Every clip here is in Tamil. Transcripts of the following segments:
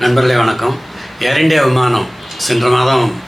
நண்பர்களே வணக்கம். ஏர் இண்டியா விமானம் சென்ற மாதம்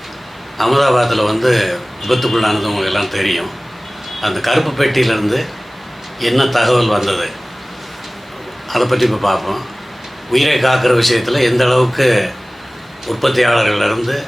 அகமதாபாத்தில் வந்து விபத்துக்குள்ளானது உங்களுக்கு எல்லாம் தெரியும். அந்த கருப்பு பெட்டியிலேருந்து என்ன தகவல் வந்தது? அதை பற்றி இப்போ பார்ப்போம். உயிரை காக்கிற விஷயத்தில் எந்த அளவுக்கு உற்பத்தியாளர்கள்லேருந்து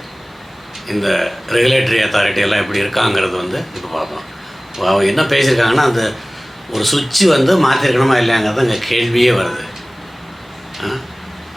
இந்த ரெகுலேட்டரி அத்தாரிட்டி எல்லாம் எப்படி இருக்காங்கிறது வந்து இப்போ பார்ப்போம். அவங்க என்ன பேசியிருக்காங்கன்னா அந்த ஒரு சுவிட்சு வந்து மாற்றிருக்கணுமா இல்லையாங்கிறது அங்கே கேள்வியே வருது. ஆ?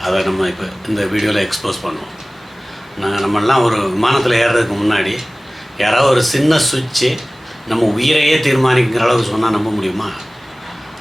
அதை நம்ம இப்போ இந்த வீடியோவில் எக்ஸ்போஸ் பண்ணுவோம். நாங்கள் நம்மளாம் ஒரு விமானத்தில் ஏறுறதுக்கு முன்னாடி யாராவது ஒரு சின்ன சுவிட்சு நம்ம உயிரையே தீர்மானிக்கிற அளவுக்கு சொன்னால் நம்ப முடியுமா?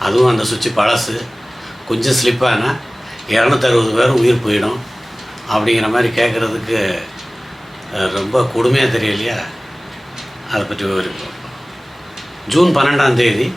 அதுவும் அந்த சுவிட்சு பழசு. கொஞ்சம் ஸ்லிப்பானா இரநூத்தறுபது பேர் உயிர் போயிடும் அப்படிங்கிற மாதிரி கேட்குறதுக்கு ரொம்ப கொடுமையாக தெரியலையா? அதை பற்றி விவரிப்போம். ஜூன் பன்னெண்டாம் தேதி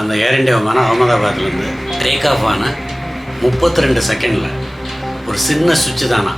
அந்த ஏர் இண்டியா விமானம் அகமதாபாத்லேருந்து டேக் ஆஃப் ஆன முப்பத்தி ரெண்டு செகண்டில் ஒரு சின்ன சுவிட்சு தானா?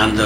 அந்த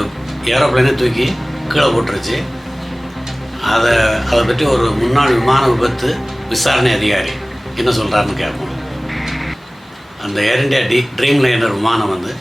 ஏரோப்ளைனை தூக்கி கீழே போட்டுருச்சு. அதை அதை பற்றி ஒரு முன்னாள் விமான விபத்து விசாரணை அதிகாரி என்ன சொல்கிறாருன்னு கேட்போம். அந்த ஏர் இண்டியா டி ட்ரீம் லைனர் விமானம் வந்து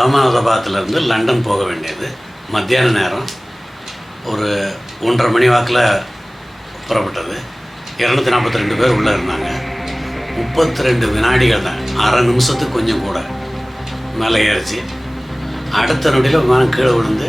அகமதாபாத்திலேருந்து லண்டன் போக வேண்டியது. மத்தியான நேரம் ஒரு ஒன்றரை மணி வாக்கில் புறப்பட்டது. இரநூத்தி நாற்பத்தி ரெண்டு பேர் உள்ளே இருந்தாங்க. முப்பத்தி ரெண்டு வினாடிகள் தான். அரை நிமிஷத்துக்கு கொஞ்சம் கூட. மேலே ஏறிச்சு அடுத்த நொடியில் விமானம் கீழே விழுந்து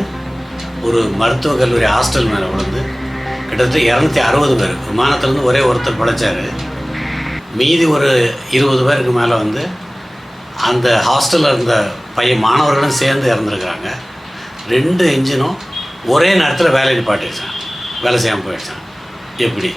ஒரு மருத்துவக் கல்லூரி ஹாஸ்டல் மேலே விழுந்து கிட்டத்தட்ட இரநூத்தி அறுபது பேர். விமானத்துலேருந்து ஒரே ஒருத்தர் பிழைச்சாரு. மீதி ஒரு இருபது பேருக்கு மேலே வந்து அந்த ஹாஸ்டலில் இருந்த பையன் மாணவர்களும் சேர்ந்து இறந்துருக்குறாங்க. ரெண்டு இன்ஜினும் ஒரே நேரத்தில் வேலை நிப்பாட்டிடுச்சான் வேலை செய்யாமல் போயிடுச்சான். எப்படி?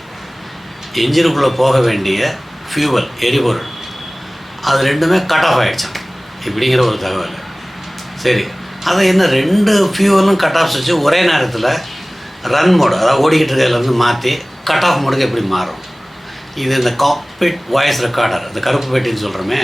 இன்ஜினுக்குள்ளே போக வேண்டிய ஃபியூவல் எரிபொருள் அது ரெண்டுமே கட் ஆஃப் ஆகிடுச்சான் இப்படிங்கிற ஒரு தகவல். சரி. அதை என்ன ரெண்டு ஃபியூவலும் கட் ஆஃப் வச்சு ஒரே நேரத்தில் ரன் மோடு அதாவது ஓடிக்கிட்டு இருக்கிறதுலேருந்து மாற்றி கட் ஆஃப் மோடுக்கு எப்படி மாறும்? இது இந்த காக்பிட் வாய்ஸ் ரெக்கார்டர் இந்த கருப்பு பெட்டின்னு சொல்கிறோமே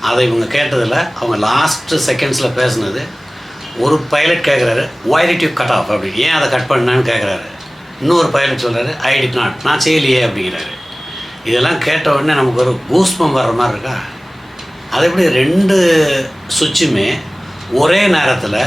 அதை இவங்க கேட்டதில் அவங்க லாஸ்ட்டு செகண்ட்ஸில் பேசுனது ஒரு பைலட் கேட்குறாரு why கட் ஆஃப் அப்படி. ஏன் அதை கட் பண்ணான்னு கேட்குறாரு இன்னொரு பைலட் சொல்கிறாரு ஐ டிட் நாட் நான் செய்யலையே அப்படிங்கிறாரு. இதெல்லாம் கேட்ட உடனே நமக்கு ஒரு கூஸ்பம் வர்ற மாதிரி இருக்கா? அது எப்படி ரெண்டு சுவிட்சுமே ஒரே நேரத்தில்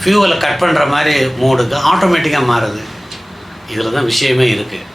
ஃபியூவலை கட் பண்ணுற மாதிரி மோடுக்கு ஆட்டோமேட்டிக்காக மாறுது. இதில் தான் விஷயமே இருக்குது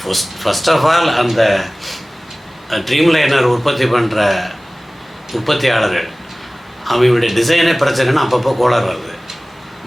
ஃபஸ்ட் ஃபஸ்ட் ஆஃப் ஆல் அந்த ட்ரீம் லைனர் உற்பத்தி பண்ணுற உற்பத்தியாளர்கள் அவங்களுடைய டிசைனே பிரச்சனைன்னு அப்பப்போ கோளாறு வருது.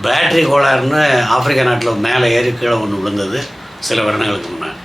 பேட்டரி கோளாறுன்னு ஆப்பிரிக்கா நாட்டில் மேலே ஏறி கீழே ஒன்று விழுந்தது சில வருடங்களுக்கு முன்னாடி.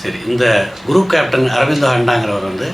சரி இந்த குரூப் கேப்டன் அரவிந்தோ ஹண்டாங்கிறவர் வந்து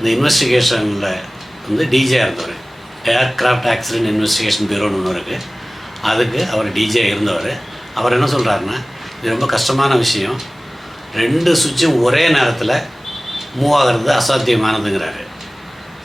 இந்த இன்வெஸ்டிகேஷனில் வந்து டிஜே இருந்தவர். ஏர்க்ராஃப்ட் ஆக்சிடென்ட் இன்வெஸ்டிகேஷன் பியூரோன்னு ஒன்று இருக்குது அதுக்கு அவர் டிஜே இருந்தவர். அவர் என்ன சொல்கிறாருன்னா இது ரொம்ப கஷ்டமான விஷயம். ரெண்டு சுவிட்சும் ஒரே நேரத்தில் மூவ் ஆகிறது அசாத்தியமானதுங்கிறாரு.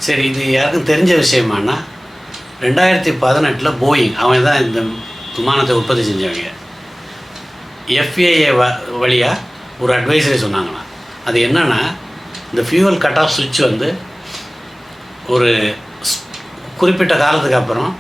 சரி இது யாருக்கும் தெரிஞ்ச விஷயமானா ரெண்டாயிரத்தி பதினெட்டில் போயிங் அவன் தான் இந்த விமானத்தை உற்பத்தி செஞ்சவங்க. எஃப்ஏஏ வ வழியாக ஒரு அட்வைசரி சொன்னாங்களாம். அது என்னென்னா இந்த ஃபியூவல் கட் ஆஃப் சுவிட்ச் வந்து ஒரு ஸ்- குறிப்பிட்ட காலத்துக்கு அப்புறம்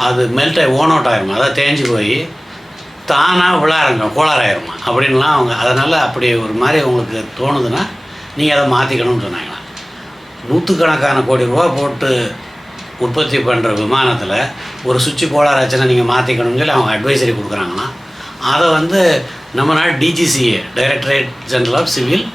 அது மெல்ட் ஆகி ஓன் அவுட் ஆகிருமா அதாவது தேஞ்சு போய் தானாக விழாருங்க கோளாறாயிருமா அப்படின்லாம் அவங்க அதனால் அப்படி ஒரு மாதிரி உங்களுக்கு தோணுதுன்னா நீங்கள் அதை மாற்றிக்கணும்னு சொன்னாங்களாம் நூற்றுக்கணக்கான கோடி ரூபா போட்டு உற்பத்தி பண்ணுற விமானத்தில் ஒரு சுவிட்சு கோளாறாச்சுன்னா நீங்கள் மாற்றிக்கணும்னு சொல்லி அவங்க அட்வைசரி கொடுக்குறாங்களாம் அதை வந்து நம்ம நாடு DGCA Directorate General of Civil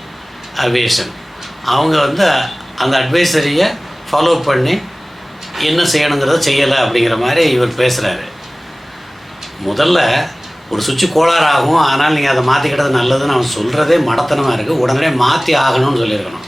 Aviation அவங்க வந்து அந்த அட்வைசரியை ஃபாலோ பண்ணி என்ன செய்யணுங்கிறத செய்யலை அப்படிங்கிற மாதிரி இவர் பேசுகிறாரு முதல்ல ஒரு சுவிட்சு கோளாறு ஆகும் ஆனால் நீங்கள் அதை மாற்றிக்கிட்டது நல்லதுன்னு அவன் சொல்கிறதே மடத்தனமாக இருக்குது உடனே மாற்றி ஆகணும்னு சொல்லியிருக்கணும்.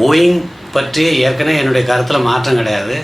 போயிங் பற்றி ஏற்கனவே என்னுடைய கருத்தில் மாற்றம் கிடையாது.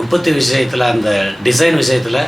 உற்பத்தி விஷயத்தில் அந்த டிசைன் விஷயத்தில்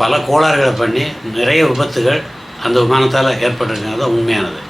பல கோளாறுகளை பண்ணி நிறைய விபத்துகள் அந்த விமானத்தால் ஏற்பட்டிருக்கிறது. உண்மையானது.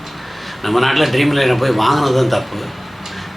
நம்ம நாட்டில் ட்ரீம் லைனை போய் வாங்கினது தான் தப்பு.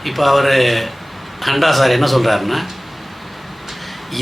இப்போ அவர் ஹண்டா சார் என்ன சொல்கிறாருன்னா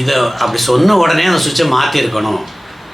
இதை அப்படி சொன்ன உடனே அந்த சுவிட்சை மாற்றிருக்கணும்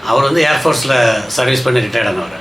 அவர் வந்து ஏர்ஃபோர்ஸில் சர்வீஸ் பண்ணி ரிட்டையர்ட் ஆனவர்.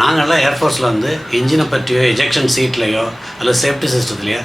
நாங்கள்லாம் ஏர்ஃபோர்ஸில் வந்து இன்ஜினை பற்றியோ எஜெக்ஷன் சீட்லேயோ அல்லது சேஃப்டி சிஸ்டத்துலேயோ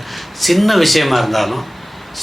சின்ன விஷயமா இருந்தாலும்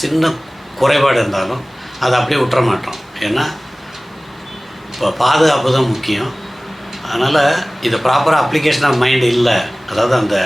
சின்ன குறைபாடு இருந்தாலும் அதை அப்படியே விட்டுற மாட்டோம். ஏன்னா இப்போ பாதுகாப்பு தான் முக்கியம். அதனால் இது ப்ராப்பராக அப்ளிகேஷன் ஆஃப் மைண்ட் இல்லை. அதாவது அந்த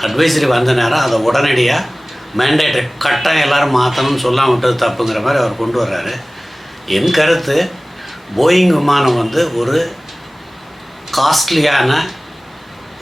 அட்வைசரி வந்த நேரம் அதை உடனடியாக மேண்டேட்டரி கட்டாயம் எல்லோரும் மாற்றணும்னு சொல்லாமல் விட்டது தப்புங்கிற மாதிரி அவர் கொண்டு வர்றாரு. என் கருத்து போயிங் விமானம் வந்து ஒரு காஸ்ட்லியான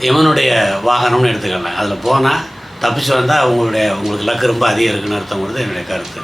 எவனுடைய வாகனம்னு எடுத்துக்கலாம் அதில் போனால் தப்பிச்சு வந்தால் அவங்களுடைய உங்களுக்கு லக்கு ரொம்ப அதிகம் இருக்குன்னு அர்த்தங்கிறது என்னுடைய கருத்து.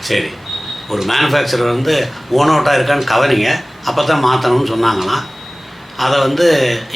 சரி. ஒரு மேனுஃபேக்சரர் வந்து ஓன் அவுட்டாக இருக்கான்னு கவனிங்க. அப்போ தான் மாற்றணும்னு சொன்னாங்களாம். அதை வந்து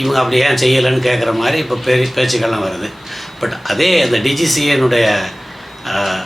இவங்க அப்படி ஏன் செய்யலைன்னு கேட்குற மாதிரி இப்போ பெரிய பேச்சுக்கள்லாம் வருது. பட் அதே அந்த டிஜிசிஏனுடைய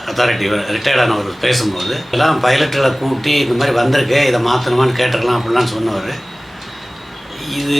அத்தாரிட்டி ரிட்டையர்டானவர் பேசும்போது எல்லாம் பைலட்டுகளை கூட்டி இந்த மாதிரி வந்திருக்கு இதை மாற்றணுமான்னு கேட்டுக்கலாம் அப்படிலாம் சொன்னவர். இது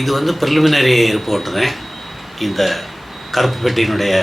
இது வந்து ப்ரிலிமினரி ரிப்போர்ட்டு தான். இந்த கருப்பு பெட்டியினுடைய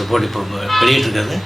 ரிப்போர்ட் இப்போ வெளியிட்டிருக்கிறது.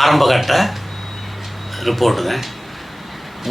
ஆரம்பகட்ட ரிப்போர்ட்டு தான்.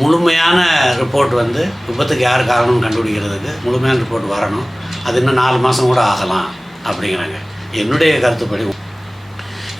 முழுமையான ரிப்போர்ட் வந்து விபத்துக்கு யார் காரணம்னு கண்டுபிடிக்கிறதுக்கு முழுமையான ரிப்போர்ட் வரணும். அது இன்னும் நாலு மாதம் கூட ஆகலாம் அப்படிங்கிறாங்க. என்னுடைய கருத்துப்படி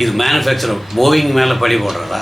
இது மேனுஃபேக்சர் போவிங் மேலே பழி போடுறதா?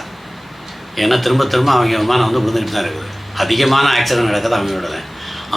ஏன்னா திரும்ப திரும்ப அவங்க விமானம் வந்து விழுந்துக்கிட்டு தான் இருக்குது. அதிகமான ஆக்சிடென்ட் நடக்குது அவங்களோட தான்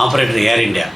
operator Air India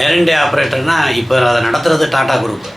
Air India ஆப்ரேட்டர்னால் இப்போ அதை நடத்துகிறது டாடா குரூப்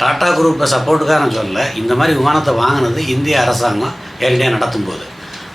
டாடா குரூப்பை சப்போர்ட்டுக்காக நான் சொல்லலை. இந்த மாதிரி விமானத்தை வாங்கினது இந்திய அரசாங்கம் ஏர் இந்தியா நடத்தும் போது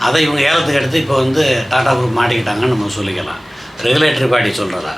அதை இவங்க ஏலத்துக்கு எடுத்து இப்போ வந்து டாடா குரூப் மாட்டிக்கிட்டாங்கன்னு நம்ம சொல்லிக்கலாம். ரெகுலேட்டரி பாடி சொல்கிறதா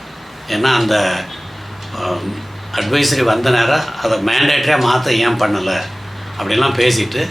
ஏன்னா அந்த அட்வைசரி வந்த நேரம் அதை மேண்டேட்டரியாக மாற்ற ஏன் பண்ணலை? அப்படிலாம் பேசிட்டு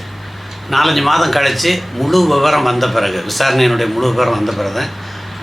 நாலஞ்சு மாதம் கழித்து முழு விவரம் வந்த பிறகு விசாரணையினுடைய முழு விவரம் வந்த பிறகு தான்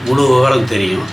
முழு விவரம் தெரியும்.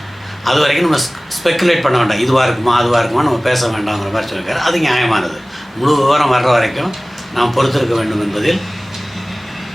அது வரைக்கும் நம்ம ஸ்பெக்குலேட் பண்ண வேண்டாம். இதுவாக இருக்குமா அதுவாக இருக்குமா நம்ம பேச வேண்டாங்கிற மாதிரி சொல்லியிருக்காரு. அது நியாயமானது. முழு விவரம் வர்ற வரைக்கும் நாம் பொறுத்திருக்க வேண்டும் என்பதில்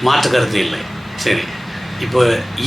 மாற்று கருத்து இல்லை. சரி. இப்போ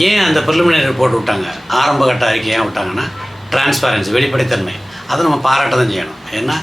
ஏன் அந்த ப்ரிலிமினரி ரிப்போர்ட் விட்டாங்க? ஆரம்ப கட்ட அறிக்கை ஏன் விட்டாங்கன்னா டிரான்ஸ்பரன்சி வெளிப்படைத்தன்மை. அதை நம்ம பாராட்ட தான் செய்யணும். ஏன்னா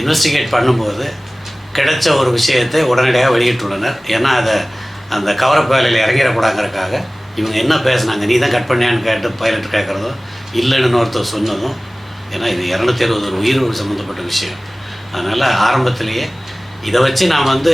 இன்வெஸ்டிகேட் பண்ணும்போது கிடைச்ச ஒரு விஷயத்தை உடனடியாக வெளியிட்டுள்ளனர். ஏன்னா அதை அந்த கவரப் வேலையில் இறங்கிடக்கூடாங்கிறதுக்காக இவங்க என்ன பேசுனாங்க? நீ தான் கட் பண்ணியான்னு கேட்டு பைலட் கேட்குறதும் இல்லைன்னு ஒருத்தர் சொன்னதும் ஏன்னா இது இரநூத்தி அறுபது ஒரு உயிர் சம்மந்தப்பட்ட விஷயம். அதனால் ஆரம்பத்திலேயே இதை வச்சு நாம் வந்து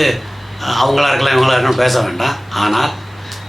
அவங்களா இருக்கலாம் இவங்களா இருக்கணும் பேச வேண்டாம். ஆனால்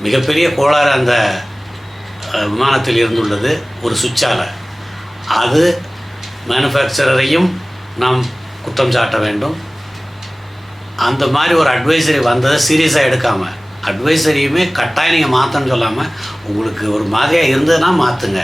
மிகப்பெரிய கோளாறு அந்த விமானத்தில் இருந்துள்ளது ஒரு சுவிட்சால். அது மேனுஃபேக்சரரையும் நாம் குற்றம் சாட்ட வேண்டும். அந்த மாதிரி ஒரு அட்வைசரி வந்ததை சீரியஸாக எடுக்காமல் அட்வைசரியுமே கட்டாயம் நீங்கள் மாற்றணும்னு சொல்லாமல் உங்களுக்கு ஒரு மாதிரியாக இருந்ததுன்னா மாற்றுங்க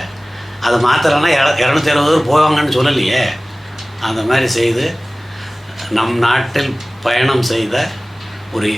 அதை மாற்றலைன்னா இரநூத்தி இருபது பேர் போவாங்கன்னு சொல்லலையே. அந்த மாதிரி செய்து நம் நாட்டில் பயணம் செய்த ஒரு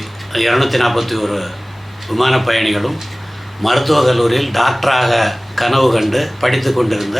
இரநூத்தி நாற்பத்தி ஒரு விமான பயணிகளும் மருத்துவக் கல்லூரியில் டாக்டராக கனவு கண்டு படித்து கொண்டிருந்த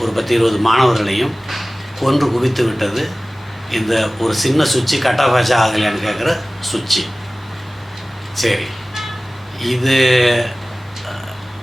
ஒரு பத்து இருபது மாணவர்களையும் கொன்று குவித்து விட்டது இந்த ஒரு சின்ன சுவிட்சு கட்டாபாச்சா ஆகலையான்னு கேட்குற சுவிட்சு சரி. இது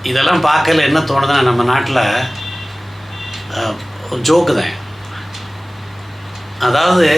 இதெல்லாம் பார்க்கல என்ன தோணுதுன்னா நம்ம நாட்டில் ஒரு ஜோக்கு தான். அதாவது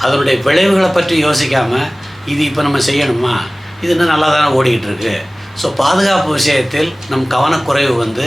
அதனுடைய விளைவுகளை பற்றி யோசிக்காமல் இது இப்போ நம்ம செய்யணுமா? இது இன்னும் நல்லா தானே ஓடிக்கிட்டு இருக்கு ஸோ பாதுகாப்பு விஷயத்தில் நம் கவனக்குறைவு வந்து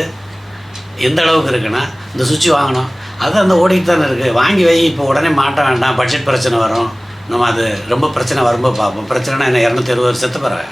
எந்த அளவுக்கு இருக்குன்னா இந்த சுவிட்ச் வாங்கினோம் அது அந்த ஓடிட்டு தானே இருக்குது வாங்கி வை இப்போ உடனே மாட்ட வேண்டாம் பட்ஜெட் பிரச்சனை வரும். நம்ம அது ரொம்ப பிரச்சனை வரும்போது பார்ப்போம். பிரச்சனைனா என்ன இரநூத்தி அறுபது வருஷத்து பிறகு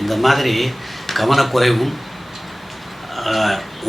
இந்த மாதிரி கவனக்குறைவும்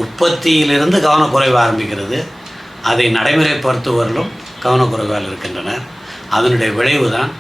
உற்பத்தியிலிருந்து கவனக்குறைவு ஆரம்பிக்கிறது. அதை நடைமுறைப்படுத்துவர்களும் கவனக்குறைவால் இருக்கின்றனர். அதனுடைய விளைவு தான்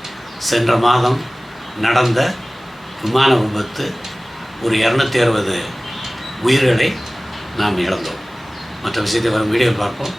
சென்ற மாதம் நடந்த விமான விபத்து ஒரு இரநூத்தி அறுபது உயிர்களை நாம் இழந்தோம். மற்ற விஷயத்தை வரும் வீடியோ பார்ப்போம்.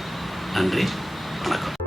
நன்றி. வணக்கம்.